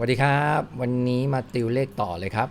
สวัสดีครับ วันนี้มาติวเลขต่อเลยครับ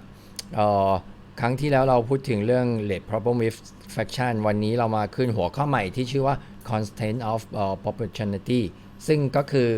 ออครั้งที่แล้วเราพูดถึงเรื่อง rate problem with fraction วันนี้เรามาขึ้นหัวข้อใหม่ที่ชื่อว่า constant of uh, proportionality ซึ่งก็คือ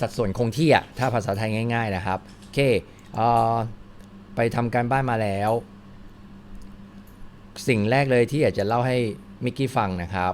สัดส่วนคงที่อะถ้าภาษาไทยง่าย ๆ นะครับ โอเคเอไปทำการบ้านมาแล้ว สิ่งแรกเลยที่อยากจะเล่าให้มิกกี้ฟังนะครับ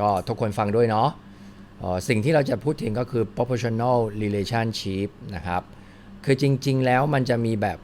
ก็ทุกคนฟังด้วยเนาะ สิ่งที่เราจะพูดถึงก็คือ proportional relationship นะครับ คือจริง ๆ แล้วมันจะมีแบบ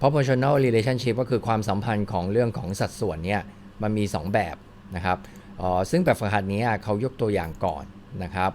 proportional relationship ก็คือความสัมพันธ์ของเรื่องของสัดส่วนเนี่ยมันมี 2 แบบนะครับอ่อซึ่งแบบฝึกหัดนี้เขายกตัวอย่างก่อนนะครับ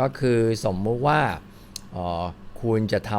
ก็คือสมมุติว่าอ่อคุณจะท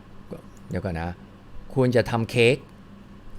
ำเดี๋ยวก่อนนะ คุณจะทำเค้ก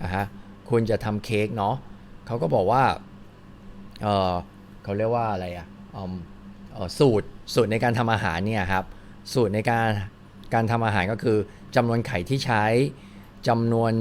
อะฮะคุณจะทำเค้กเนาะเขาก็บอกว่าเออเขาเรียกว่าอะไรอะอืมเอ่อ สูตรสูตรในการทำอาหารเนี่ยครับสูตรในการการทำอาหารก็คือจำนวนไข่ที่ใช้จำนวน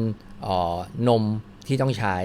เอ่อนมที่ต้องใช้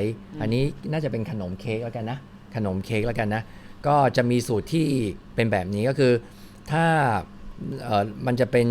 อันนี้น่าจะเป็นขนมเค้กแล้วกันนะขนมเค้กแล้วกันนะก็จะมีสูตรที่เป็นแบบนี้ก็คือ ถ้าเอ่อมันจะเป็น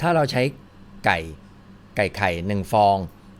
ถ้าเราใช้ไก่ไก่ไข่หนึ่งฟอง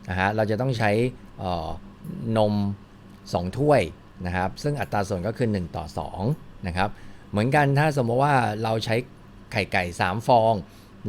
นะฮะเราจะต้องใช้เอ่อนม 2 ถ้วยนะครับ ซึ่งอัตราส่วนก็คือ 1 ต่อ 2 นะครับเหมือนกันถ้าสมมติว่าเราใช้ไข่ไก่ 3 ฟอง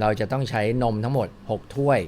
เราจะต้องใช้นมทั้งหมด 6 ถ้วย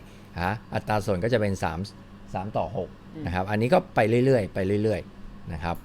ฮะอัตราส่วนก็จะเป็น 3 3 ต่อ6นะครับอันนี้ก็ไปเรื่อยๆ ไปเรื่อยๆนะครับ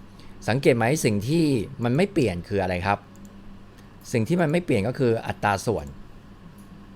สังเกตไหมสิ่งที่มันไม่เปลี่ยนคืออะไรครับ สิ่งที่มันไม่เปลี่ยนก็คืออัตราส่วน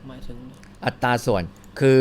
หมายถึงอัตราส่วนคือ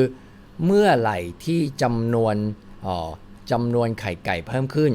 เมื่อไหร่ที่จำนวนเอ่อจำนวนไข่ไก่เพิ่มขึ้น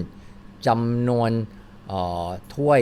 จำนวนเอ่อถ้วย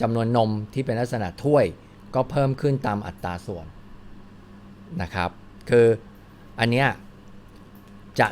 จำนวนนมที่เป็นลักษณะถ้วยก็เพิ่มขึ้นตามอัตราส่วนนะครับ คืออันเนี้ยจะ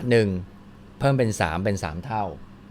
1 เพิ่มเป็น 3 เป็น 3 เท่า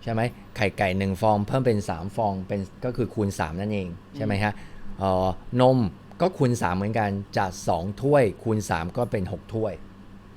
ใช่ไหมไข่ไก่ 1 ฟอง เพิ่มเป็น 3 ฟองเป็นก็คือคูณ 3 นั่นเองใช่ไหมฮะออนมก็คูณ 3 เหมือนกันจาก2ถ้วย คูณ 3 ก็เป็น 6 ถ้วย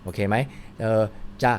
โอเคไหมเออจะ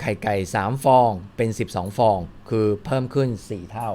ไข่ไก่ 3 ฟองเป็น 12 ฟอง คือเพิ่มขึ้น 4 เท่า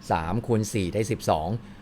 3 คูณ 4 ได้ 12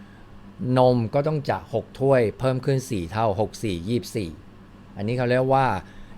นมก็ต้องจาก 6 ถ้วยเพิ่มขึ้น 4 เท่า 6 4 24 อันนี้เขาเรียกว่า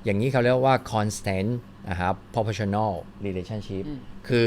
อย่างนี้เขาเรียกว่า constant นะครับ proportional relationship อืมคือ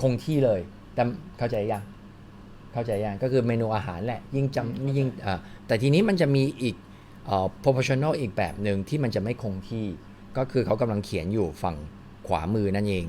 คงที่เลย แต่เข้าใจยังเข้าใจยังก็คือเมนูอาหารแหละ ยิ่งจำยิ่งอ่าแต่ทีนี้มันจะมีอีกเอ่อ proportional อีกแบบหนึ่งที่มันจะไม่คงที่ ก็คือเขากำลังเขียนอยู่ฝั่งขวามือนั่นเอง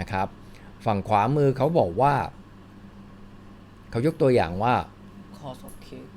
นะครับ ฝั่งขวามือเขาบอกว่า เขายกตัวอย่างว่า cost of cake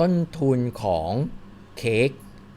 ต้นทุนของเค้ก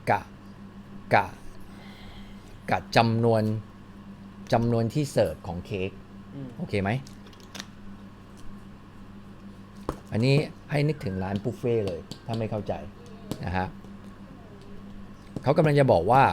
กะกะกะจำนวนจำนวนที่เสิร์ฟของเค้กอืมโอเคไหม อันนี้ให้นึกถึงร้านบุฟเฟ่ต์เลย ถ้าไม่เข้าใจนะฮะเขากำลังจะบอกว่า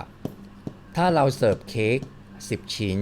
ถ้าเราเสิร์ฟเค้ก10 ชิ้น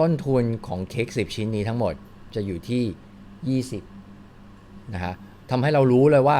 ต้นทุนของเค้ก10 ชิ้นนี้ทั้งหมดจะอยู่ที่ 20 นะฮะทำให้เรารู้เลยว่า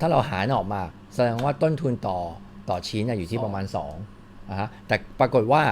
ถ้าเราหารออกมา แสดงว่าต้นทุนต่อต่อชิ้นน่ะอยู่ที่ประมาณ2นะฮะแต่ปรากฏว่า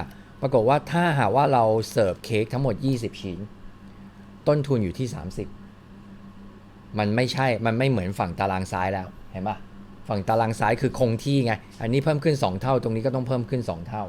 ปรากฏว่าถ้าหากว่าเราเสิร์ฟเค้กทั้งหมด 20 ชิ้น ต้นทุนอยู่ที่ 30 มันไม่ใช่มันไม่เหมือนฝั่งตารางซ้ายแล้วเห็นปะฝั่งตารางซ้ายคือคงที่ไง อันนี้เพิ่มขึ้น 2 เท่า ตรงนี้ก็ต้องเพิ่มขึ้น 2 เท่า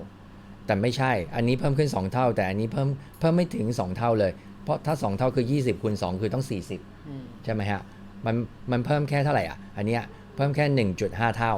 แต่ไม่ใช่ อันนี้เพิ่มขึ้น 2 เท่า แต่อันนี้เพิ่มเพิ่มไม่ถึง 2 เท่าเลย เพราะถ้า 2 เท่าคือ 20คูณ2คือต้อง 40อืมใช่ไหมฮะ มันมันเพิ่มแค่เท่าไหร่อะ อันเนี้ยเพิ่มแค่ 1.5 เท่า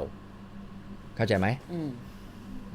เข้าใจไหมอืม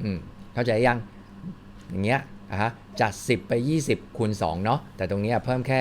อืมเข้าใจยัง อย่างเงี้ยอะฮะจาก10 ไป 20คูณ2เนาะแต่ตรงเนี้ยเพิ่มแค่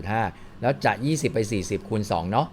1.5 แล้วจาก 20 ไป 40คูณ2เนาะ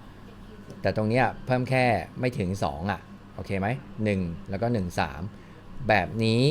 แต่ตรงเนี้ยเพิ่มแค่ไม่ถึง 2 อะ โอเคไหม 1 แล้วก็ 1 3 แบบนี้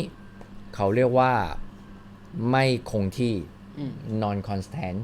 เขาเรียกว่าไม่คงที่อืม non constant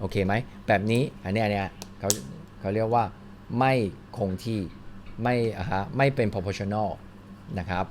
โอเคไหม แบบนี้อันเนี้ยอันเนี้ยเขาเขาเรียกว่าไม่คงที่ไม่อะฮะไม่เป็น proportional นะครับ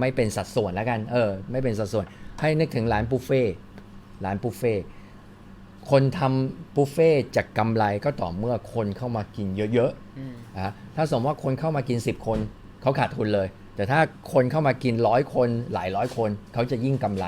ไม่เป็นสัดส่วนแล้วกัน เออ ไม่เป็นสัดส่วน ให้นึกถึงร้านบุฟเฟ่ต์ร้านบุฟเฟ่ต์คนทำบุฟเฟ่ต์จากกำไรก็ต่อเมื่อคนเข้ามากินเยอะๆอืมอะถ้าสมมติว่าคนเข้ามากิน 10 คนเขาขาดทุนเลย แต่ถ้าคนเข้ามากินร้อยคนหลายร้อยคนเขาจะยิ่งกำไร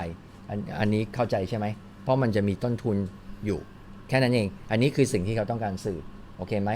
อันอันนี้เข้าใจใช่ไหม เพราะมันจะมีต้นทุนอยู่ แค่นั้นเอง อันนี้คือสิ่งที่เขาต้องการสื่อโอเคไหม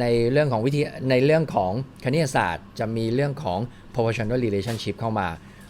ในเรื่องของวิธีในเรื่องของคณิตศาสตร์ จะมีเรื่องของ proportional relationship เข้ามา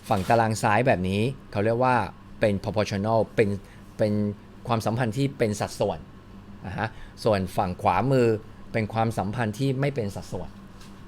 ฝั่งตารางซ้ายแบบนี้ เขาเรียกว่าเป็น proportional เป็นเป็นความสัมพันธ์ที่เป็นสัดส่วนนะฮะส่วนฝั่งขวามือเป็นความสัมพันธ์ที่ไม่เป็นสัดส่วน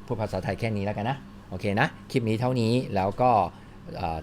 พูดภาษาไทยแค่นี้แล้วกันนะ โอเคนะ คลิปนี้เท่านี้แล้วก็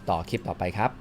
ต่อคลิปต่อไปครับ